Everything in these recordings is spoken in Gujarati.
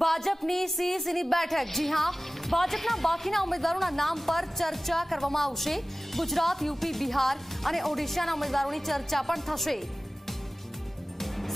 ભાજપની સીઈસીની બેઠક. જી હા, ભાજપના બાકીના ઉમેદવારોના નામ પર ચર્ચા કરવામાં આવશે. ગુજરાત, યુપી, બિહાર અને ઓડિશાના ઉમેદવારોની ચર્ચા પણ થશે.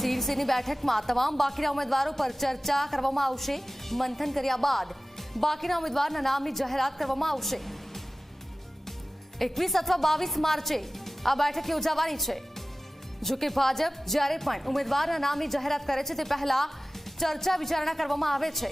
સીઈસીની બેઠકમાં તમામ બાકીના ઉમેદવારો પર ચર્ચા કરવામાં આવશે. મંથન કર્યા બાદ બાકીના ઉમેદવારના નામની જાહેરાત કરવામાં આવશે. એકવીસ અથવા બાવીસ માર્ચે આ બેઠક યોજાવાની છે. જોકે ભાજપ જ્યારે પણ ઉમેદવારના નામની જાહેરાત કરે છે તે પહેલા ચર્ચા વિચારણા કરવામાં આવે છે.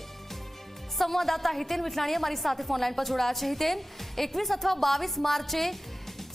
સંવાદદાતા હિતેન વિઠલાણી અમારી સાથે ફોનલાઈન પર જોડાયા છે. હિતેન, એકવીસ અથવા બાવીસ માર્ચે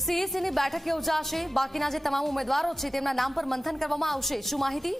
સીઈસીની બેઠક યોજાશે. બાકીના જે તમામ ઉમેદવારો છે તેમના નામ પર મંથન કરવામાં આવશે. શું માહિતી?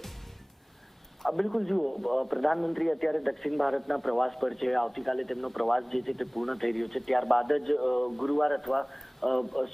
બિલકુલ, જુઓ પ્રધાનમંત્રી અત્યારે દક્ષિણ ભારતના પ્રવાસ પર છે. આવતીકાલે તેમનો પ્રવાસ જે છે તે પૂર્ણ થઈ રહ્યો છે. ત્યારબાદ જ ગુરુવાર અથવા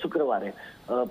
શુક્રવારે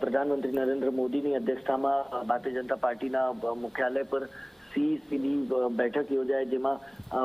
પ્રધાનમંત્રી નરેન્દ્ર મોદીની અધ્યક્ષતામાં ભારતીય જનતા પાર્ટીના મુખ્યાલય પર સીઈસીની બેઠક યોજાય જેમાં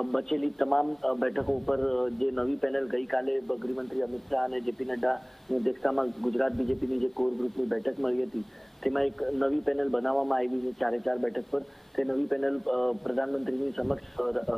બચેલી તમામ બેઠકો ઉપર જે નવી પેનલ ગઈકાલે ગૃહમંત્રી અમિત શાહ અને જેપી નડ્ડાની અધ્યક્ષતામાં ગુજરાત બીજેપીની જે કોર ગ્રુપની બેઠક મળી હતી તેમાં એક નવી પેનલ બનાવવામાં આવી છે ચારે ચાર બેઠક પર તે નવી પેનલ પ્રધાનમંત્રીની સમક્ષ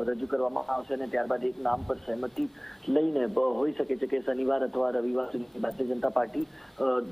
રજૂ કરવામાં આવશે અને ત્યારબાદ એક નામ પર સહમતિ લઈને હોઈ શકે છે કે શનિવાર અથવા રવિવાર સુધી ભારતીય જનતા પાર્ટી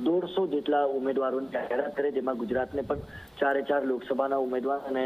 દોઢસો જેટલા ઉમેદવારોની જાહેરાત કરે, જેમાં ગુજરાતને પણ ચારે ચાર લોકસભાના ઉમેદવાર અને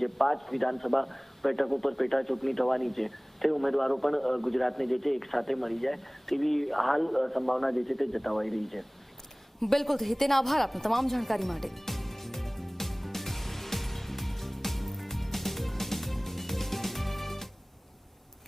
જે પાંચ વિધાનસભા બેઠકો પર પેટા ચૂંટણી થવાની છે, તે ઉમેદવારો પણ ગુજરાતને જે છે એક સાથે મળી જાય, તેવી હાલ સંભાવના જે છે તે જતાવાઈ રહી છે. બિલકુલ હિતેન આભાર આપનો તમામ જાણકારી માટે.